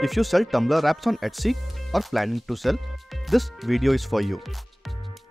If you sell Tumbler wraps on Etsy or planning to sell, this video is for you.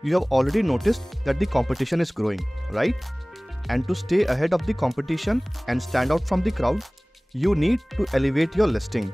You have already noticed that the competition is growing, right? And to stay ahead of the competition and stand out from the crowd, you need to elevate your listing.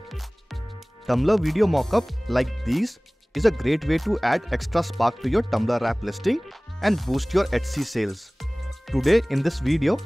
Tumbler video mockup like these is a great way to add extra spark to your Tumbler wrap listing and boost your Etsy sales. Today in this video,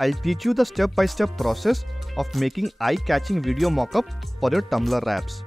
I'll teach you the step-by-step -step process of making eye-catching video mockup for your Tumbler wraps.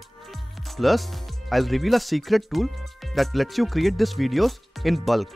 Plus, I'll reveal a secret tool that lets you create these videos in bulk.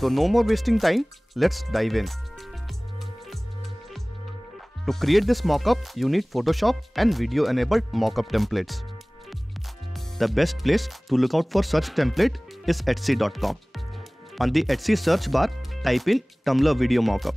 So no more wasting time, let's dive in. To create this mockup, you need Photoshop and video enabled mockup templates. The best place to look out for such template is etsy.com. On the Etsy search bar, type in Tumbler video mockup.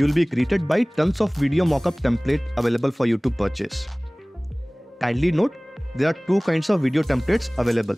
You will be greeted by tons of video mockup template available for you to purchase. Kindly note, there are two kinds of video templates available.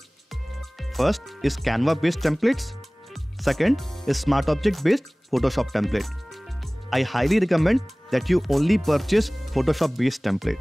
First is Canva based templates. Second is Smart Object based Photoshop template. I highly recommend that you only purchase Photoshop based template.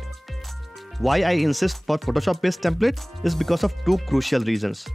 Why I insist for Photoshop based template is because of two crucial reasons.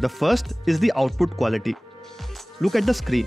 The first is the output quality. Look at the screen.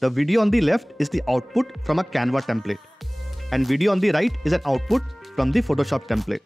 The video on the left is the output from a Canva template and video on the right is an output from the Photoshop template.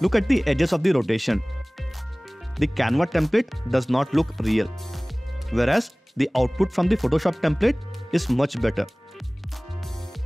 Look at the edges of the rotation. The Canva template does not look real, whereas the output from the Photoshop template is much better.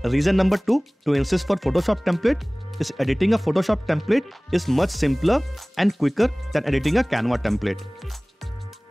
Reason number 2 to insist for Photoshop template is editing a Photoshop template is much simpler and quicker than editing a Canva template.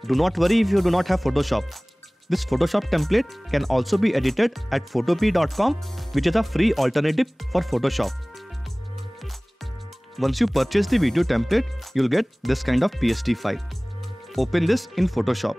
Do not worry if you do not have Photoshop. This Photoshop template can also be edited at photopea.com which is a free alternative for Photoshop. Once you purchase the video template, you'll get this kind of PSD file. Open this in Photoshop.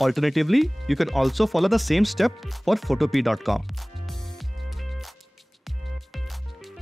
Alternatively, you can also follow the same step for photopea.com.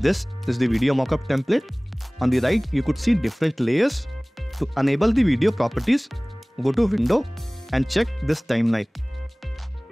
This is the video mockup template. On the right, you could see different layers. To enable the video properties, go to Window and check this timeline.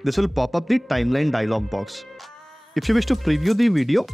This will pop up the timeline dialog box. If you wish to preview the video,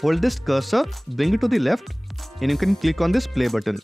hold this cursor, bring it to the left and you can click on this play button.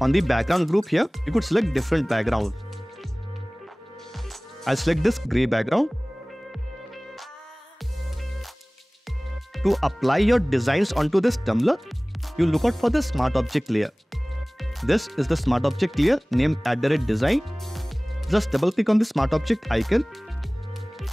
On the background group here, you could select different backgrounds. I'll select this gray background To apply your designs onto this Tumbler, you look out for the smart object layer. This is the smart object layer named at design. Just double click on the smart object icon.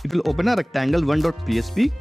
It will open a rectangle 1.psd.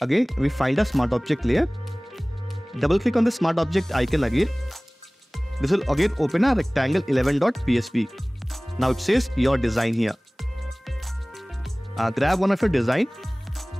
Again, we find a smart object layer. Double click on the smart object icon again. This will again open a rectangle 11.psd. Now it says your design here. Uh, grab one of your design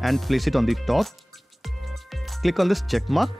and place it on the top click on this check mark.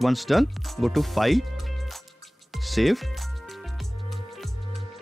Once done, go to File, Save,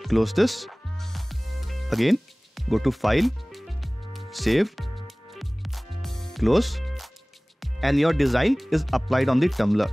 close this. Again, go to File, Save, close, and your design is applied on the Tumbler.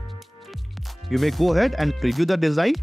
You may go ahead and preview the design.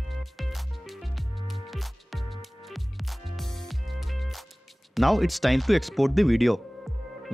Now it's time to export the video.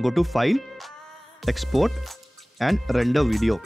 Go to File, Export, and render video.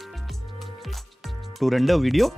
To render video,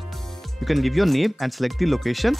you can give your name and select the location.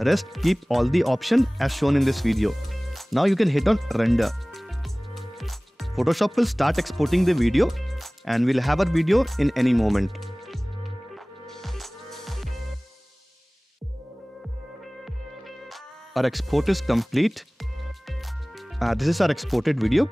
Rest keep all the option as shown in this video. Now you can hit on render. Photoshop will start exporting the video and we'll have our video in any moment. Our export is complete. Uh, this is our exported video.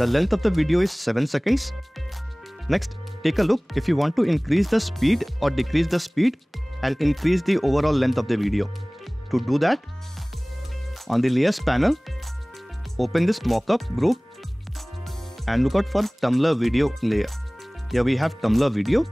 The length of the video is 7 seconds. Next, take a look if you want to increase the speed or decrease the speed and increase the overall length of the video. To do that, on the layers panel, open this mockup group and look out for Tumbler video layer. Here we have Tumbler video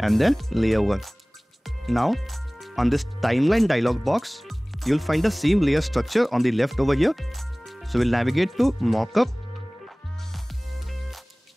and then layer 1. Now, on this timeline dialog box, you'll find the same layer structure on the left over here. So we'll navigate to mockup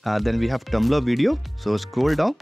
Uh, then we have Tumbler video. So scroll down.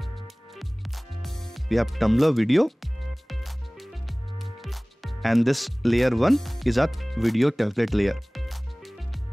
we have Tumbler video and this layer 1 is our video template layer.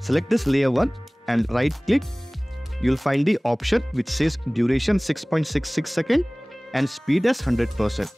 Select this layer 1 and right click. You'll find the option which says duration 6.66 second and speed as 100%.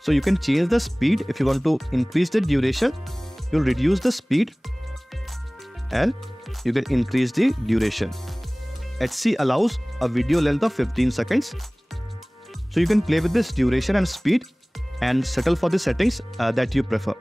So you can change the speed if you want to increase the duration. You'll reduce the speed and you can increase the duration. Etsy allows a video length of 15 seconds. So you can play with this duration and speed and settle for the settings uh, that you prefer.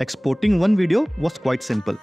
Exporting one video was quite simple.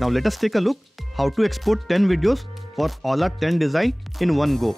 Now let us take a look how to export 10 videos for all our 10 design in one go.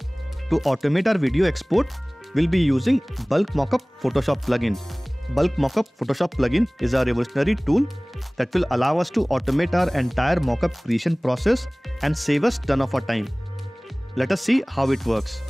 To automate our video export, we'll be using Bulk Mockup Photoshop plugin. Bulk Mockup Photoshop plugin is a revolutionary tool that will allow us to automate our entire mockup creation process and save us ton of our time. Let us see how it works.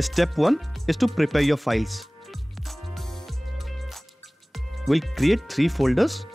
Step 1 is to prepare your files. We'll create three folders.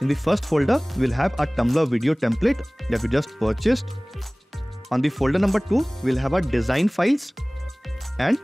In the first folder, we'll have a Tumbler video template that we just purchased. On the folder number 2, we'll have our design files. And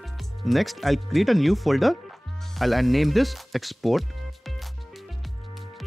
next, I'll create a new folder. I'll name this export.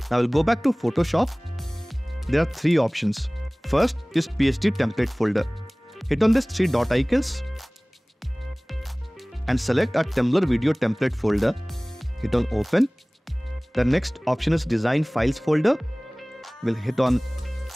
Now we'll go back to Photoshop. There are three options. First is PSD template folder. Hit on this three dot icons and select a Tumbler video template folder. Hit on open. The next option is design files folder. We'll hit on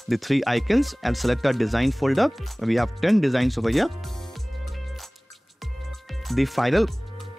the three icons and select our design folder. We have 10 designs over here. The final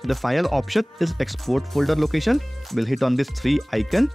the final option is export folder location. We'll hit on this three icon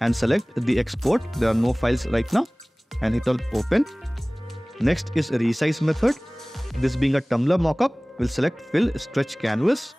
and select the export. There are no files right now and hit on open. Next is resize method. This being a Tumbler mockup, we'll select fill stretch canvas.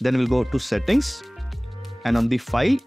Then we'll go to settings and on the file,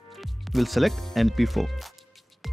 we'll select MP4.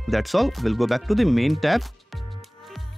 That's all. We'll go back to the main tab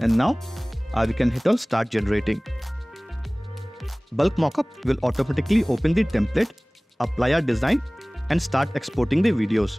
and now uh, we can hit on start generating. Bulk Mockup will automatically open the template, apply our design and start exporting the videos.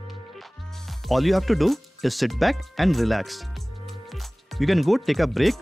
All you have to do is sit back and relax. You can go take a break,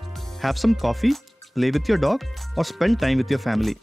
have some coffee, play with your dog or spend time with your family.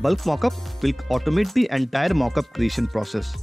Bulk Mockup will automate the entire mockup creation process.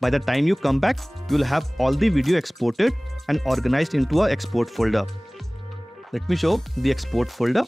By the time you come back, you'll have all the video exported and organized into a export folder. Let me show the export folder.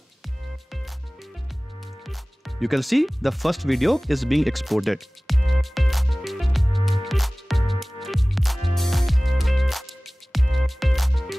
You can see the first video is being exported.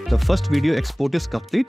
The first video export is complete.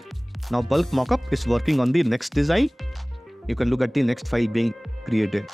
Now bulk mockup is working on the next design. You can look at the next file being created.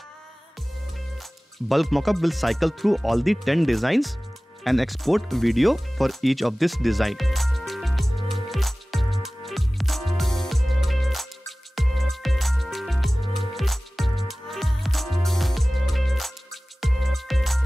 Bulk mockup will cycle through all the 10 designs and export video for each of this design.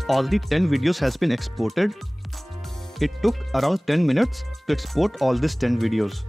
All the 10 videos has been exported. It took around 10 minutes to export all these 10 videos.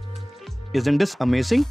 Isn't this amazing?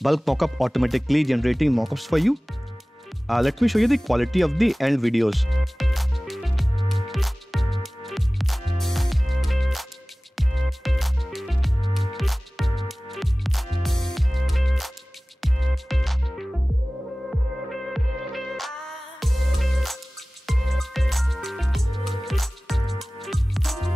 Bulk mockup automatically generating mockups for you. Uh, let me show you the quality of the end videos.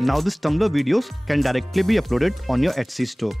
Now this Tumbler videos can directly be uploaded on your Etsy store.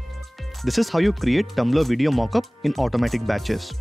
This is how you create Tumbler video mockup in automatic batches.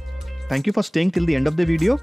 Thank you for staying till the end of the video.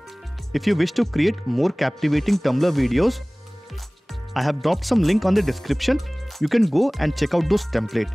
If you wish to create more captivating Tumbler videos, I have dropped some link on the description. You can go and check out those template.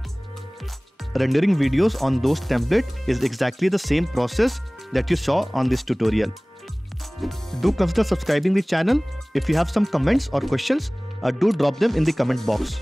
Rendering videos on those template is exactly the same process that you saw on this tutorial. Do consider subscribing the channel. If you have some comments or questions, uh, do drop them in the comment box.